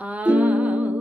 A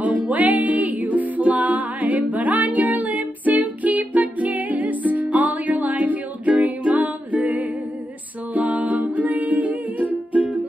Away you fly, but on your lips you keep a kiss. All your life you'll dream of this lovely,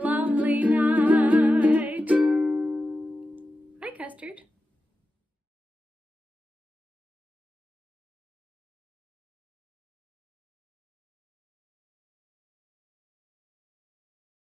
lovely night. Hi, Custard.